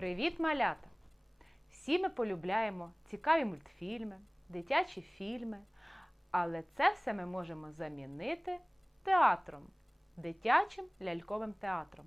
Привіт, малята! Всі ми полюбляємо цікаві мультфільми, дитячі фільми, але це все ми можемо замінити театром, дитячим ляльковим театром.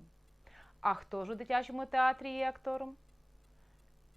А хто ж у дитячому театрі є актором?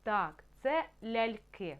Так, це ляльки.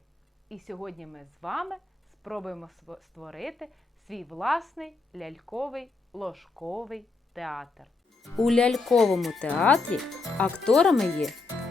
І сьогодні ми з вами спробуємо створити свій власний ляльковий ложковий театр. У ляльковому театрі акторами є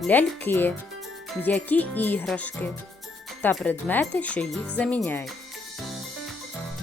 ляльки, м'які іграшки та предмети, що їх заміняють.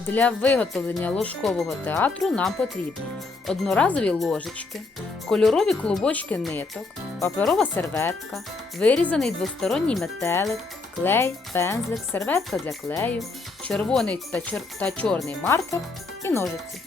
Для виготовлення ложкового театру нам потрібні одноразові ложечки, кольорові клубочки ниток, паперова серветка, вирізаний двосторонній метелик, клей, пензлик, серветка для клею, червоний та, чор- та чорний маркер і ножиці.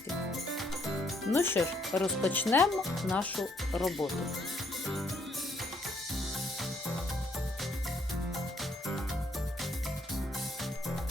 Ну що ж, розпочнемо нашу роботу.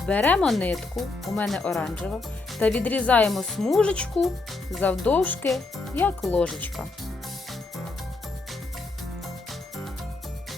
Беремо нитку, у мене оранжева, та відрізаємо смужечку завдовжки, як ложечка.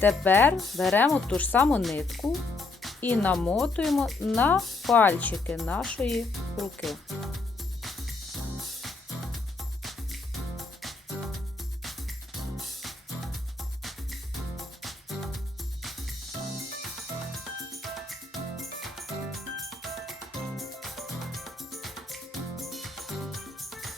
Тепер беремо ту ж саму нитку і намотуємо на пальчики нашої руки.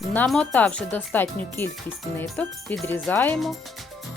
Намотавши достатню кількість ниток, відрізаємо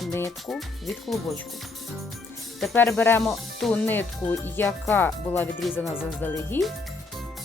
нитку від клубочку. Тепер беремо ту нитку, яка була відрізана заздалегідь,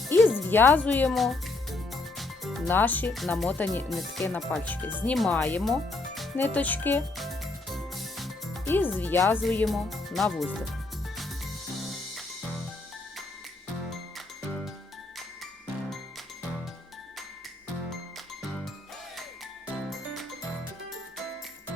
і зв'язуємо наші намотані нитки на пальчики. Знімаємо ниточки і зв'язуємо на вузлик.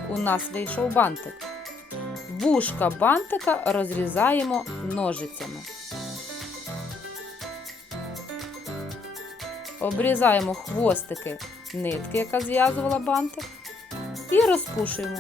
У нас вийшов бантик. Вушка бантика розрізаємо ножицями. Обрізаємо хвостики нитки, яка зв'язувала бантик, і розпушуємо.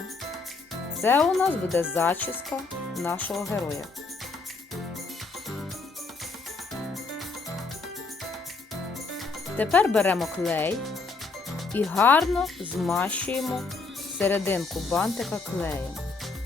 Це у нас буде зачіска нашого героя. Тепер беремо клей і гарно змащуємо серединку бантика клеєм.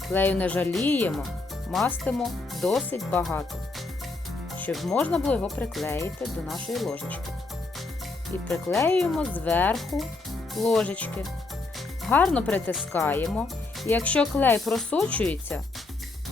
Клею не жаліємо, мастимо досить багато, щоб можна було його приклеїти до нашої ложечки. І приклеюємо зверху ложечки. Гарно притискаємо. І якщо клей просочується,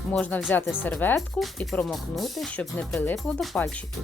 можна взяти серветку і промокнути, щоб не прилипло до пальчиків.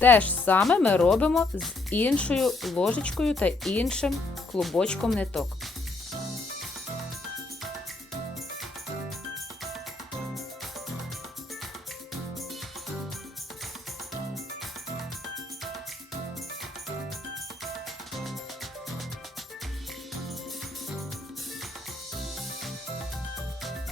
Те ж саме ми робимо з іншою ложечкою та іншим клубочком ниток.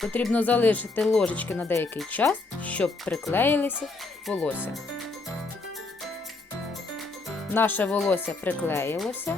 Потрібно залишити ложечки на деякий час, щоб приклеїлися волосся. Наше волосся приклеїлося.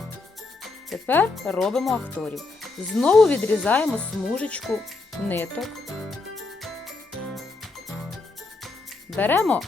Тепер робимо акторів. Знову відрізаємо смужечку ниток. Беремо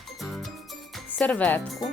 серветку,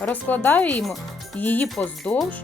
розкладаємо її поздовж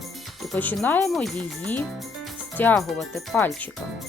і починаємо її стягувати пальчиками.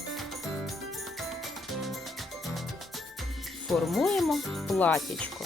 Формуємо платічко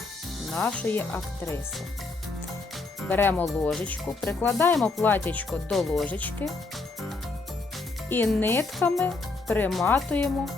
нашої актриси. Беремо ложечку, прикладаємо платічко до ложечки і нитками приматуємо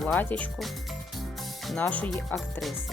платічко нашої актриси.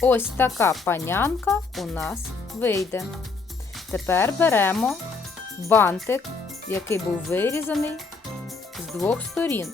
Ось така панянка у нас вийде. Тепер беремо бантик, який був вирізаний з двох сторін.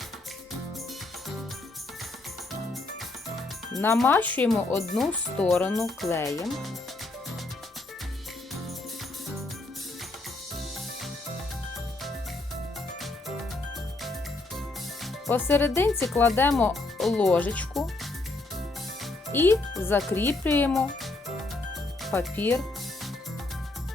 Намащуємо одну сторону клеєм. Посерединці кладемо ложечку і закріплюємо папір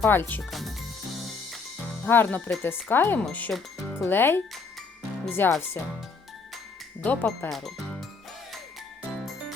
пальчиками. Гарно притискаємо, щоб клей взявся до паперу.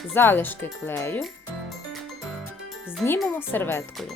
Залишки клею знімемо серветкою.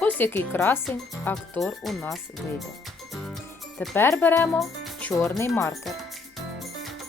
Ось який красень актор у нас вийде. Тепер беремо чорний маркер.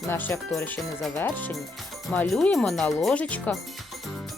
Наші актори ще не завершені. Малюємо на ложечках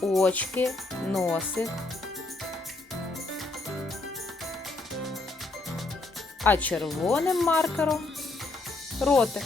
очки, носик. А червоним маркером ротик.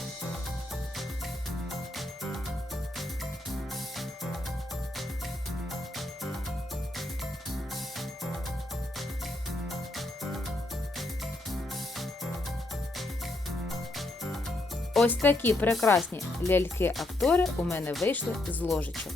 Ось такі прекрасні ляльки-актори у мене вийшли з ложечок.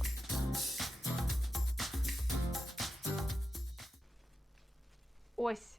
Ось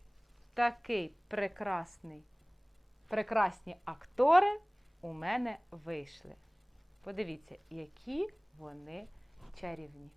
такий прекрасний, прекрасні актори у мене вийшли. Подивіться, які вони чарівні.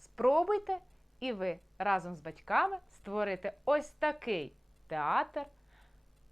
Спробуйте і ви разом з батьками створити ось такий театр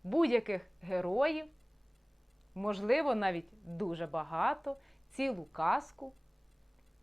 будь-яких героїв, можливо, навіть дуже багато, цілу казку.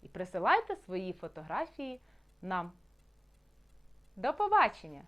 І присилайте свої фотографії нам. До побачення!